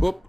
Hop.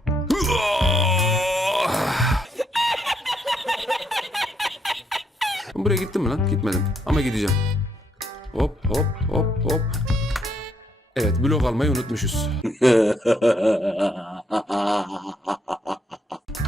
Buraya gittim mi lan? Gitmedim. Ama gideceğim. Hop hop hop hop. Evet blok almayı unutmuşuz.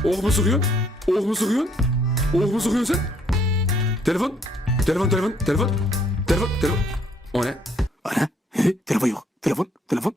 Oh mu sıkıyorsun? Oh mu sıkıyorsun? Oh mu sıkıyorsun sen? Telefon. Telefon telefon telefon. Telefon telefon. O ne? Ana? He? Telefon yok. Telefon, telefon.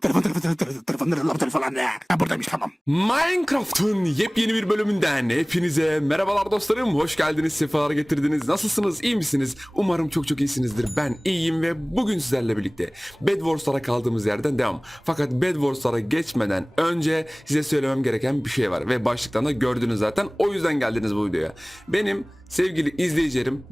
Telefon, telefon, telefon, telefon, telefon, lan? Ha, buradaymış tamam. Minecraft'ın yepyeni bir bölümünden hepinize merhabalar dostlarım. Hoş geldiniz, sefalar getirdiniz. Nasılsınız, iyi misiniz? Umarım çok çok iyisinizdir. Ben iyiyim ve bugün sizlerle birlikte Bed Wars'lara kaldığımız yerden devam. Fakat Bed Wars'lara geçmeden önce size söylemem gereken bir şey var. Ve başlıktan da gördünüz zaten. O yüzden geldiniz bu videoya. Benim sevgili izleyicilerim,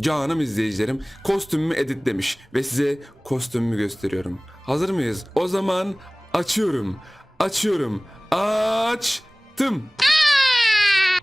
canım izleyicilerim kostümümü editlemiş. Ve size kostümümü gösteriyorum. Hazır mıyız? O zaman açıyorum. Açıyorum. Açtım.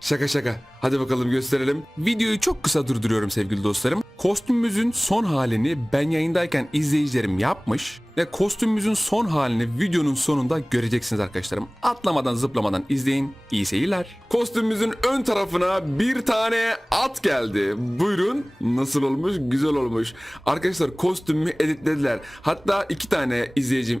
Şaka şaka. Hadi bakalım gösterelim. Videoyu çok kısa durduruyorum sevgili dostlarım. Kostümümüzün son halini ben yayındayken izleyicilerim yapmış ve kostümümüzün son halini videonun sonunda göreceksiniz arkadaşlarım. Atlamadan zıplamadan izleyin. İyi seyirler. Kostümümüzün ön tarafına bir tane at geldi. Buyurun. Nasıl olmuş? Güzel olmuş. Arkadaşlar kostümümü editlediler. Hatta iki tane izleyicim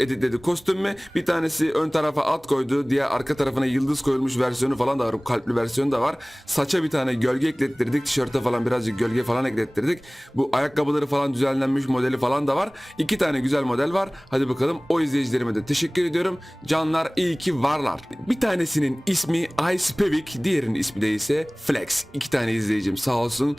editledi kostümümü. Bir tanesi ön tarafa at koydu. Diğer arka tarafına yıldız koyulmuş versiyonu falan da var. Kalpli versiyonu da var. Saça bir tane gölge eklettirdik. Tişörte falan birazcık gölge falan eklettirdik. Bu ayakkabıları falan düzenlenmiş modeli falan da var. İki tane güzel model var. Hadi bakalım o izleyicilerime de teşekkür ediyorum. Canlar iyi ki varlar. Bir tanesinin ismi Ice Pevik, diğerinin ismi de ise Flex. İki tane izleyicim sağ olsun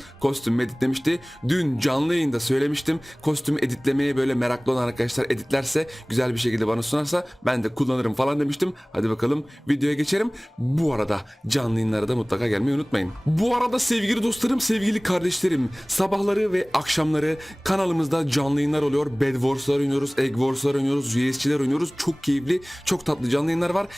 kostümü editlemişti. Dün canlı yayında söylemiştim. Kostümü editlemeye böyle meraklı olan arkadaşlar editlerse güzel bir şekilde bana sunarsa ben de kullanırım falan demiştim. Hadi bakalım videoya geçelim. Bu arada canlı yayınlara da mutlaka gelmeyi unutmayın. Bu arada sevgili dostlarım, sevgili kardeşlerim sabahları ve akşamları kanalımızda canlı yayınlar oluyor. Bed Wars'lar oynuyoruz, Egg Wars'lar oynuyoruz, US'çiler oynuyoruz. Çok keyifli, çok tatlı canlı yayınlar var.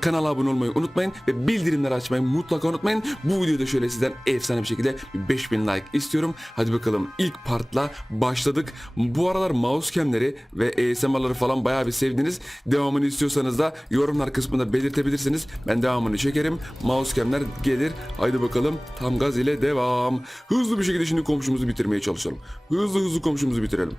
Kanala abone olmayı unutmayın ve bildirimleri açmayı mutlaka unutmayın. Bu videoda şöyle sizden efsane bir şekilde bir 5000 like istiyorum. Hadi bakalım ilk partla başladık. Bu aralar mouse camleri ve ASMR'ları falan bayağı bir sevdiniz. Devamını istiyorsanız da yorumlar kısmında belirtebilirsiniz. Ben devamını çekerim. Mouse camler gelir. Haydi bakalım tam gaz ile devam. Hızlı bir şekilde şimdi komşumuzu bitirmeye çalışalım. Hızlı hızlı komşumuzu bitirelim.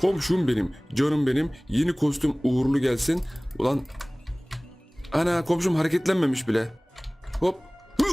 Komşum benim, canım benim. Yeni kostüm uğurlu gelsin. Ulan ana komşum hareketlenmemiş bile. Hop.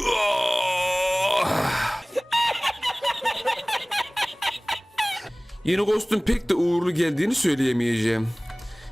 Yeni kostüm pek de uğurlu geldiğini söyleyemeyeceğim.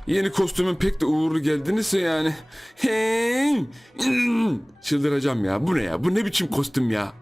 Yeni kostümün pek de uğurlu geldiğini sö- yani. Hey! Çıldıracağım ya. Bu ne ya? Bu ne biçim kostüm ya?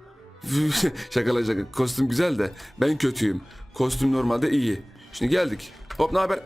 şaka şaka. Kostüm güzel de ben kötüyüm. Kostüm normalde iyi. Şimdi geldik. Hop ne haber?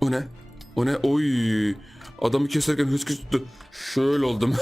O ne? O ne? Oy. Adamı keserken hız tuttu. Şöyle oldum.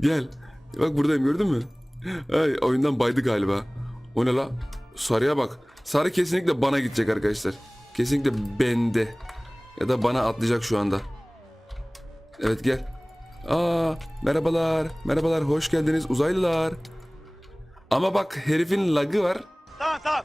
Gel. Bak buradayım gördün mü? Ay oyundan baydı galiba. O ne la? Sarıya bak. Sarı kesinlikle bana gidecek arkadaşlar. Kesinlikle bende. Ya da bana atlayacak şu anda. Evet gel. Aa merhabalar. Merhabalar hoş geldiniz uzaylılar. Ama bak herifin lagı var. Tamam tamam.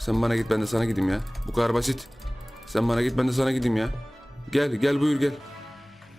Sen bana git ben de sana gideyim ya. Bu kadar basit. Sen bana git ben de sana gideyim ya. Gel gel buyur gel.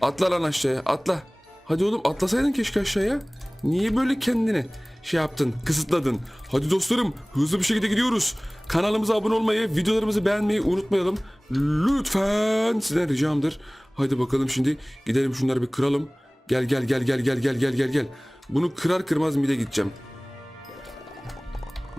Atla lan aşağıya atla. Hadi oğlum atlasaydın keşke aşağıya. Niye böyle kendini şey yaptın kısıtladın. Hadi dostlarım hızlı bir şekilde gidiyoruz. Kanalımıza abone olmayı videolarımızı beğenmeyi unutmayalım. Lütfen sizden ricamdır. Hadi bakalım şimdi gidelim şunları bir kıralım. Gel gel gel gel gel gel gel gel gel. Bunu kırar kırmaz mide gideceğim.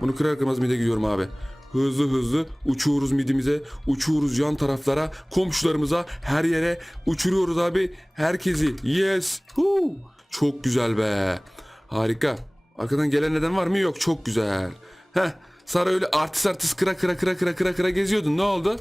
Bunu kırar kırmaz mide gidiyorum abi. Hızlı hızlı uçuyoruz midimize, uçuyoruz yan taraflara, komşularımıza, her yere uçuruyoruz abi. Herkesi. Yes. Huu. Çok güzel be. Harika. Arkadan gelen neden var mı? Yok. Çok güzel. Heh. Sarı öyle artist artist kıra kıra kıra kıra kıra kıra geziyordun. Ne oldu?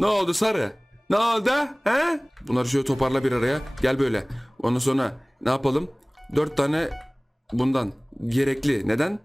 Ne oldu Sarı? Ne oldu? He? Bunları şöyle toparla bir araya. Gel böyle. Ondan sonra ne yapalım? Dört tane bundan gerekli. Neden?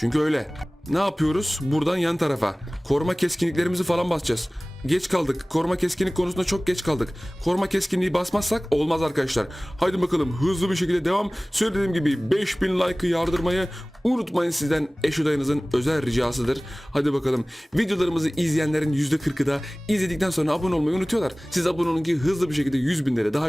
Çünkü öyle. Ne yapıyoruz? Buradan yan tarafa. Koruma keskinliklerimizi falan basacağız. Geç kaldık. Koruma keskinlik konusunda çok geç kaldık. Koruma keskinliği basmazsak olmaz arkadaşlar. Haydi bakalım hızlı bir şekilde devam. Söylediğim gibi 5000 like'ı yardırmayı unutmayın sizden eş dayınızın özel ricasıdır. Hadi bakalım videolarımızı izleyenlerin %40'ı da izledikten sonra abone olmayı unutuyorlar. Siz abone olun ki hızlı bir şekilde 100 binlere daha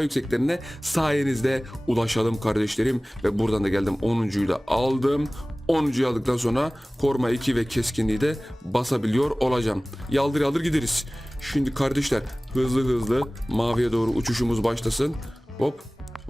yükseklerine sayenizde ulaşalım kardeşlerim. Ve buradan da geldim 10.yu da aldım. 10'uncuyu aldıktan sonra koruma 2 ve keskinliği de basabiliyor olacağım. Yaldır yaldır gideriz. Şimdi kardeşler hızlı hızlı maviye doğru uçuşumuz başlasın. Hop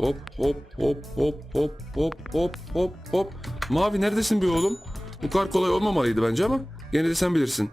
hop hop hop hop hop hop hop hop hop. Mavi neredesin be oğlum? Bu kadar kolay olmamalıydı bence ama gene de sen bilirsin.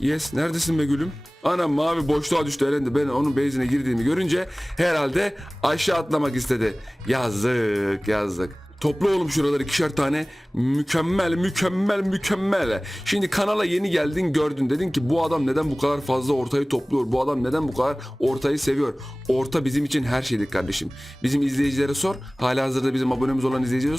Yes neredesin be gülüm? Anam mavi boşluğa düştü elendi. Ben onun base'ine girdiğimi görünce herhalde aşağı atlamak istedi. Yazık yazık. Topla oğlum şuraları ikişer tane. Mükemmel, mükemmel, mükemmel. Şimdi kanala yeni geldin gördün. Dedin ki bu adam neden bu kadar fazla ortayı topluyor? Bu adam neden bu kadar ortayı seviyor? Orta bizim için her şeydir kardeşim. Bizim izleyicilere sor. Hala hazırda bizim abonemiz olan izleyicilere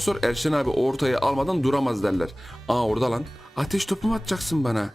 sor. Erşen abi ortayı almadan duramaz derler. Aa orada lan. Ateş topu mu atacaksın bana?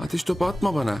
Ateş topu atma bana.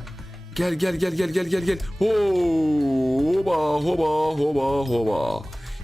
Gel gel gel gel gel gel gel. Hoba hoba hoba hoba.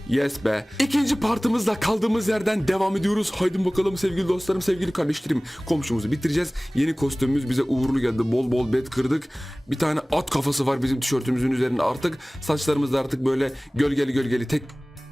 Yes be. İkinci partımızda kaldığımız yerden devam ediyoruz. Haydi bakalım sevgili dostlarım, sevgili kardeşlerim. Komşumuzu bitireceğiz. Yeni kostümümüz bize uğurlu geldi. Bol bol bet kırdık. Bir tane at kafası var bizim tişörtümüzün üzerinde artık. Saçlarımız da artık böyle gölgeli gölgeli tek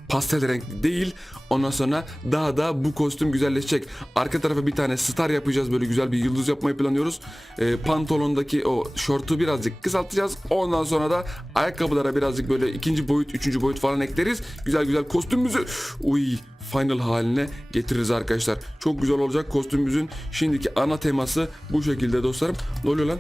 pastel renkli değil. Ondan sonra daha da bu kostüm güzelleşecek. Arka tarafa bir tane star yapacağız. Böyle güzel bir yıldız yapmayı planlıyoruz. Ee, pantolondaki o şortu birazcık kısaltacağız. Ondan sonra da ayakkabılara birazcık böyle ikinci boyut, üçüncü boyut falan ekleriz. Güzel güzel kostümümüzü uy final haline getiririz arkadaşlar. Çok güzel olacak kostümümüzün şimdiki ana teması bu şekilde dostlarım. Ne oluyor lan?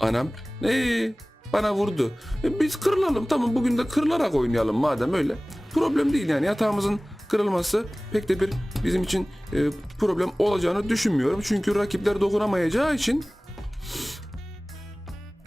Anam. Ne? Bana vurdu. E, Biz kırılalım tamam bugün de kırılarak oynayalım madem öyle. Problem değil yani yatağımızın kırılması pek de bir bizim için e, problem olacağını düşünmüyorum. Çünkü rakipler dokunamayacağı için.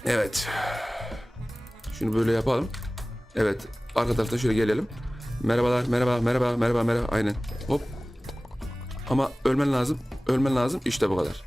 Evet. Şunu böyle yapalım. Evet. Arka tarafta şöyle gelelim. Merhabalar, merhaba, merhaba, merhaba, merhaba. Aynen. Hop. Ama ölmen lazım. Ölmen lazım. İşte bu kadar.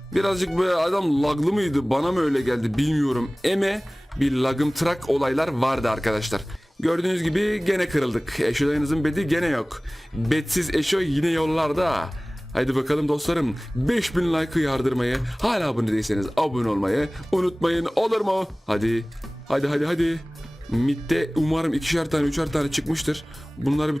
Birazcık böyle adam laglı mıydı? Bana mı öyle geldi bilmiyorum. Eme bir lagım trak olaylar vardı arkadaşlar. Gördüğünüz gibi gene kırıldık. Eşo dayınızın bedi gene yok. Betsiz Eşo yine yollarda. Haydi bakalım dostlarım 5000 like'ı yardırmayı hala abone değilseniz abone olmayı unutmayın olur mu? Hadi hadi hadi hadi. Mid'de umarım ikişer tane üçer tane çıkmıştır. Bunları bir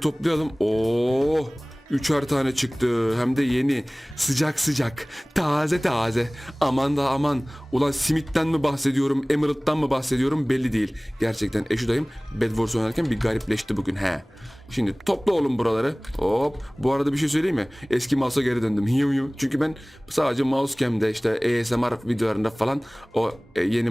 toplayalım. Oo Üçer tane çıktı hem de yeni sıcak sıcak taze taze aman da aman ulan simitten mi bahsediyorum emerald'dan mı bahsediyorum belli değil gerçekten eşudayım Bed Wars oynarken bir garipleşti bugün he Şimdi topla oğlum buraları. Hop. Bu arada bir şey söyleyeyim mi? Eski mouse'a geri döndüm. Hiu hiu. Çünkü ben sadece mouse cam'de işte ASMR videolarında falan o e, yeni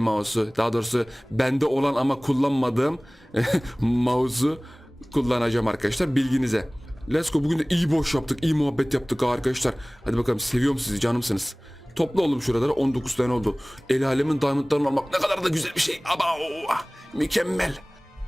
mouse'u daha doğrusu bende olan ama kullanmadığım mouse'u kullanacağım arkadaşlar bilginize. Let's go. Bugün de iyi boş yaptık. iyi muhabbet yaptık arkadaşlar. Hadi bakalım seviyorum sizi canımsınız. Topla oğlum şuraları 19 tane oldu. El alemin diamondlarını almak ne kadar da güzel bir şey. Aba mükemmel.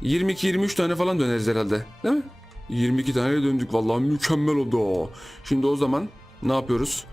22-23 tane falan döneriz herhalde. Değil mi? 22 tane döndük vallahi mükemmel oldu. Şimdi o zaman ne yapıyoruz?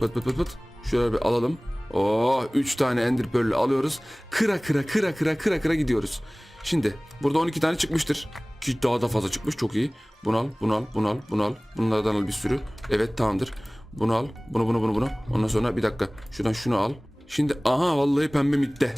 Pıt pıt pıt pıt. Şöyle bir alalım. Oo 3 tane ender pearl alıyoruz. Kıra kıra kıra kıra kıra kıra gidiyoruz. Şimdi burada 12 tane çıkmıştır. Ki daha da fazla çıkmış çok iyi. Bunu al, bunu al, bunu al, bunu al. Bunlardan al bir sürü. Evet tamamdır. Bunu al, bunu bunu bunu bunu. Ondan sonra bir dakika. Şuradan şunu al. Şimdi aha vallahi pembe mitte.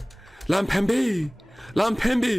Lan pembe. Lan pembe.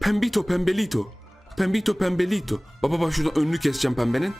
Pembito pembelito. Pembito pembelito. Baba bak şuradan önünü keseceğim pembenin.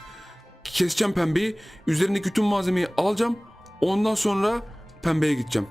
Keseceğim pembeyi. Üzerindeki bütün malzemeyi alacağım. Ondan sonra pembeye gideceğim.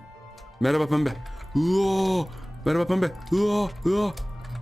Merhaba pembe. Hıa! Merhaba pembe. Hıa! Hıa!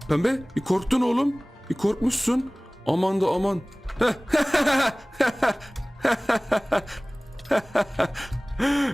Pembe bir korktun oğlum. Bir korkmuşsun. Aman da aman.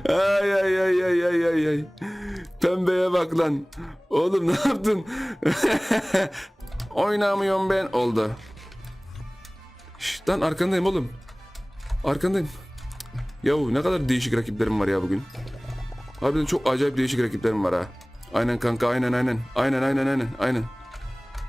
ay ay ay ay ay ay ay. Pembeye bak lan. Oğlum ne yaptın? Oynamıyorum ben. Oldu. Şşt lan arkandayım oğlum. Arkandayım. Yahu ne kadar değişik rakiplerim var ya bugün. Harbiden çok acayip değişik rakiplerim var ha. Aynen kanka aynen aynen. Aynen aynen aynen aynen.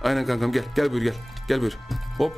Aynen kankam gel. Gel buyur gel. Gel buyur. Hop.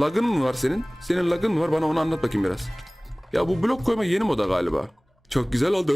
Lagın mı var senin? Senin lagın mı var? Bana onu anlat bakayım biraz. Ya bu blok koyma yeni moda galiba. Çok güzel oldu.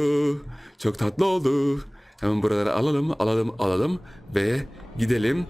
Çok tatlı oldu. Hemen buraları alalım, alalım, alalım ve gidelim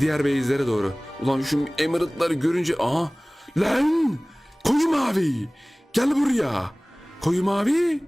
diğer base'lere doğru. Ulan şu emerald'ları görünce aha lan koyu mavi gel buraya. Koyu mavi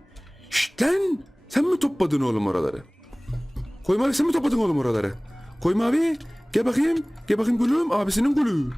şşt lan sen mi topladın oğlum oraları? Koyu mavi sen mi topladın oğlum oraları? Koyu mavi gel bakayım gel bakayım gülüm abisinin gülü.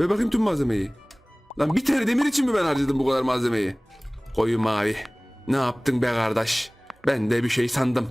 Ver bakayım tüm malzemeyi. Lan bir tane demir için mi ben harcadım bu kadar malzemeyi? Koyu mavi. Ne yaptın be kardeş? Ben de bir şey sandım.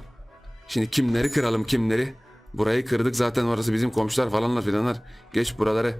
Şimdi kimleri kıralım kimleri? Burayı kırdık zaten orası bizim komşular falanlar filanlar. Geç buraları.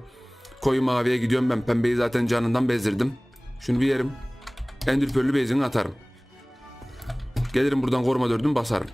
Koyu maviye gidiyorum ben. Pembeyi zaten canından bezdirdim. Şunu bir yerim. Endülpörlü bezini atarım. Gelirim buradan koruma dördüm basarım.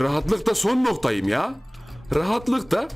Rahatlıkta son noktayım ya. Rahatlıkta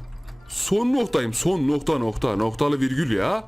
son noktayım. Son nokta nokta. Noktalı virgül ya.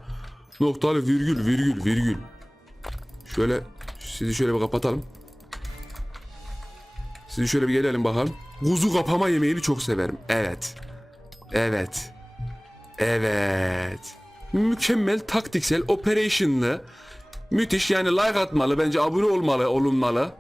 Noktalı virgül virgül virgül. Şöyle sizi şöyle bir kapatalım. Sizi şöyle bir gelelim bakalım. Kuzu kapama yemeğini çok severim. Evet. Evet. Evet. Mükemmel taktiksel, operation'lı. Müthiş yani like atmalı. Bence abone olmalı, olunmalı.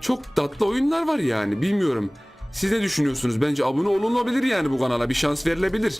Çok tatlı oyunlar var yani. Bilmiyorum. Siz ne düşünüyorsunuz? Bence abone olunabilir yani bu kanala. Bir şans verilebilir.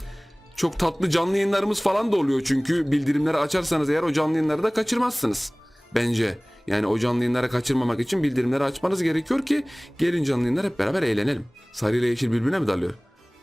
Çok tatlı canlı yayınlarımız falan da oluyor çünkü bildirimleri açarsanız eğer o canlı yayınları da kaçırmazsınız. Bence. Yani o canlı yayınları kaçırmamak için bildirimleri açmanız gerekiyor ki gelin canlı yayınlar hep beraber eğlenelim. Sarı ile yeşil birbirine mi dalıyor?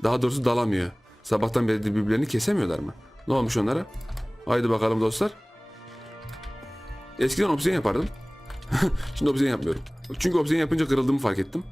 Daha doğrusu dalamıyor. Sabahtan beri birbirlerini kesemiyorlar mı? Ne olmuş onlara? Haydi bakalım dostlar. Eskiden opsiyon yapardım. Şimdi opsiyon yapmıyorum. Çünkü opsiyon yapınca kırıldığımı fark ettim.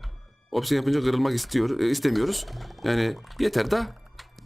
Opsiyon yapınca kırılmak istiyor, e, istemiyoruz. Yani yeter da.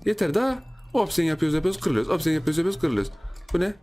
Yeter da. Opsiyon yapıyoruz yapıyoruz kırılıyoruz. Opsiyon yapıyoruz yapıyoruz kırılıyoruz. Bu ne?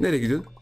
Nereye gidiyorsun?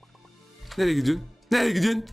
Nereye gidiyorsun? Nereye gidiyorsun?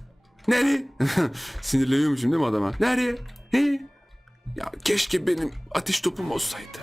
Nereye? Sinirleniyormuşum değil mi adama? Nereye? He? Ya keşke benim ateş topum olsaydı.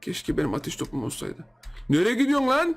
Keşke benim ateş topum olsaydı. Nereye gidiyorsun lan?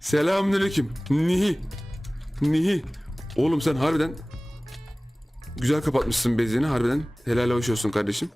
Selamünaleyküm. Nihi. Nihi. Oğlum sen harbiden güzel kapatmışsın bezini harbiden. Helal hoş olsun kardeşim.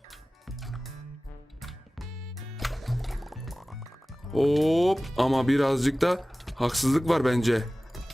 Hop ama birazcık da haksızlık var bence.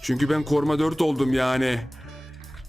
Çünkü ben koruma 4 oldum yani.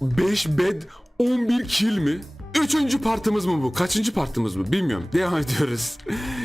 5 bed 11 kill mi? Üçüncü partımız mı bu? Kaçıncı partımız mı? Bilmiyorum. Devam ediyoruz.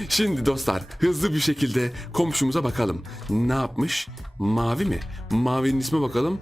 Şimdi dostlar hızlı bir şekilde komşumuza bakalım. Ne yapmış? Mavi mi? Mavinin isme bakalım.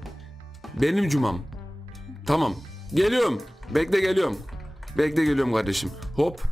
Benim cumam. Tamam. Geliyorum. Bekle geliyorum. Bekle geliyorum kardeşim. Hop.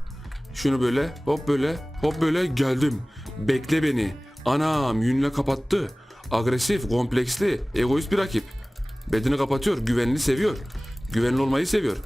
Şunu böyle, hop böyle, hop böyle geldim. Bekle beni. Anam yünle kapattı. Agresif, kompleksli, egoist bir rakip. Bedeni kapatıyor, güvenli seviyor. Güvenli olmayı seviyor.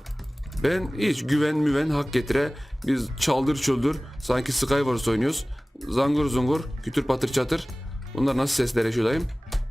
Ben hiç güven müven hak getire. Biz çaldır çıldır sanki Skywars oynuyoruz. Zangur zungur, kütür patır çatır. Bunlar nasıl sesler şuradayım?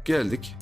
Geldik.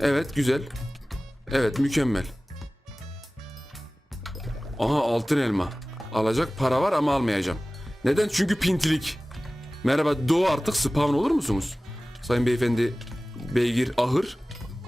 Evet güzel. Evet mükemmel. Aha altın elma. Alacak para var ama almayacağım. Neden? Çünkü pintilik. Merhaba Doğu artık spawn olur musunuz? Sayın beyefendi beygir ahır.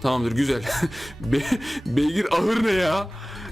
Tamamdır güzel. Be, beygir ahır ne ya?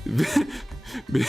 Be, be,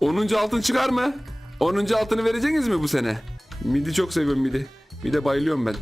10. altın çıkar mı? 10. altını vereceksiniz mi bu sene? Midi çok seviyorum midi. Mide bayılıyorum ben.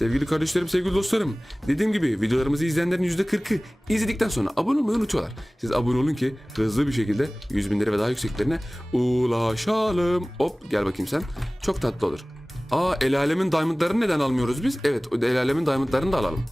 Sevgili kardeşlerim, sevgili dostlarım. Dediğim gibi videolarımızı izleyenlerin %40'ı izledikten sonra abone olmayı unutuyorlar. Siz abone olun ki hızlı bir şekilde 100 binlere ve daha yükseklerine ulaşalım. Hop gel bakayım sen. Çok tatlı olur. Aa el alemin diamondlarını neden almıyoruz biz? Evet el alemin diamondlarını da alalım.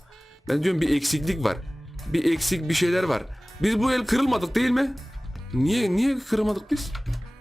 Ben diyorum bir eksiklik var. Bir eksik bir şeyler var. Biz bu el kırılmadık değil mi? Niye niye kırılmadık biz?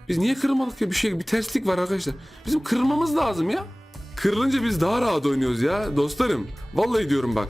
Biz niye kırılmadık ya? Bir şey bir terslik var arkadaşlar. Bizim kırılmamız lazım ya. Kırılınca biz daha rahat oynuyoruz ya dostlarım. Vallahi diyorum bak.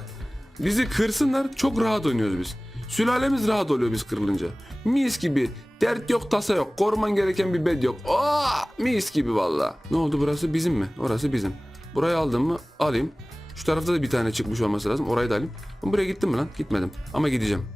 Bizi kırsınlar çok rahat oynuyoruz biz. Sülalemiz rahat oluyor biz kırılınca. Mis gibi. Dert yok tasa yok. Koruman gereken bir bed yok. Aa, mis gibi valla. Ne oldu burası bizim mi? Orası bizim. Burayı aldım mı alayım. Şu tarafta da bir tane çıkmış olması lazım. Orayı da alayım. Buraya gittim mi lan? Gitmedim. Ama gideceğim.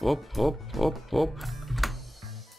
Hop hop hop hop.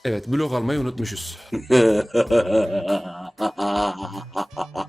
Evet blok almayı unutmuşuz.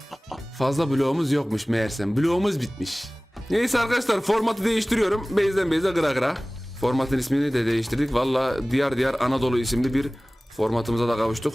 Fazla bloğumuz yokmuş meğersem. Bloğumuz bitmiş. Neyse arkadaşlar formatı değiştiriyorum. Base'den base'e gıra gıra. Formatın ismini de değiştirdik. Valla Diyar Diyar Anadolu isimli bir formatımıza da kavuştuk.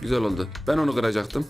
Güzel oldu. Ben onu kıracaktım.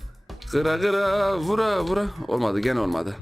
Kıra kıra vura vura. Olmadı gene olmadı.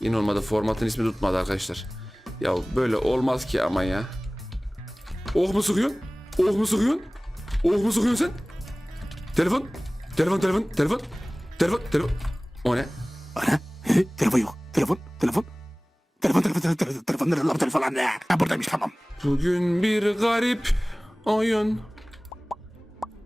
Yine olmadı formatın ismi tutmadı arkadaşlar. Ya böyle olmaz ki ama ya. Oh mu sıkıyorsun? Oh mu sıkıyorsun? Oh mu sıkıyorsun sen? Telefon. Telefon telefon telefon. Telefon telefon. O ne? Ana. Telefon yok. Telefon. Telefon. Telefon telefon telefon telefon telefon telefon? Ha buradaymış tamam. Bugün bir garip oyun.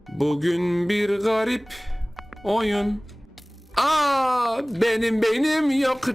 Bugün bir garip oyun. Aa benim beynim yok.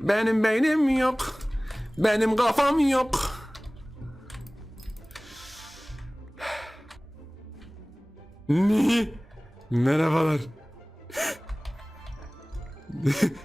Benim beynim yok. Benim kafam yok. Ne? Merhabalar.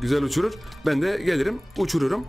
Güzel uçurur. Ben de gelirim uçururum.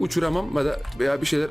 Uçuramam da veya bir şeyler.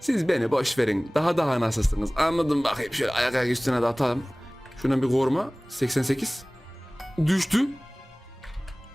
Siz beni boş verin. Daha daha nasılsınız? Anladım bakayım. Şöyle ayak ayak üstüne de atalım. Şuna bir koruma. 88. Düştü.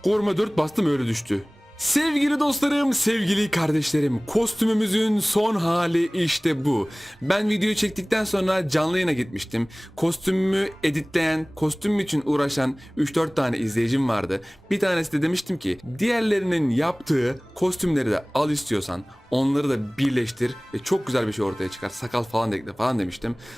Koruma 4 bastım öyle düştü. Sevgili dostlarım, sevgili kardeşlerim, kostümümüzün son hali işte bu. Ben videoyu çektikten sonra canlı yayına gitmiştim. Kostümümü editleyen, kostüm için uğraşan 3-4 tane izleyicim vardı. Bir tanesi de demiştim ki, diğerlerinin yaptığı kostümleri de al istiyorsan onları da birleştir ve çok güzel bir şey ortaya çıkar. Sakal falan ekle falan demiştim.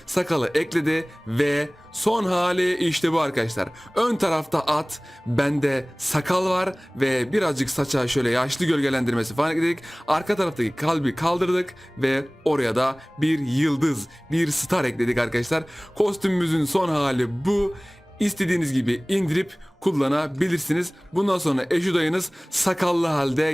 Sakalı ekledi ve son hali işte bu arkadaşlar. Ön tarafta at, bende sakal var ve birazcık saça şöyle yaşlı gölgelendirmesi falan ekledik. Arka taraftaki kalbi kaldırdık ve oraya da bir yıldız, bir star ekledik arkadaşlar. Kostümümüzün son hali bu. İstediğiniz gibi indirip kullanabilirsiniz. Bundan sonra Eju dayınız sakallı halde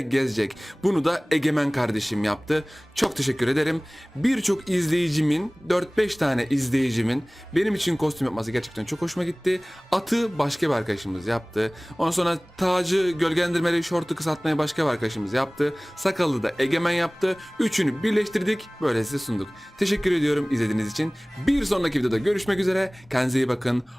gezecek. Bunu da Egemen kardeşim yaptı. Çok teşekkür ederim. Birçok izleyicimin, 4-5 tane izleyicimin benim için kostüm yapması gerçekten çok hoşuma gitti. Atı başka bir arkadaşımız yaptı. Ondan sonra tacı, gölgelendirmeli şortu kısaltmayı başka bir arkadaşımız yaptı. Sakallı da Egemen yaptı. Üçünü birleştirdik. Böyle size sunduk. Teşekkür ediyorum izlediğiniz için. Bir sonraki videoda görüşmek üzere. Kendinize iyi bakın.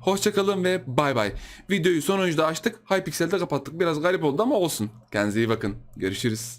Hoşçakalın ve bay bay. Videoyu sonuncuda açtık. Hypixel'de kapattık. Biraz garip oldu ama olsun. Kendinize iyi bakın. Görüşürüz.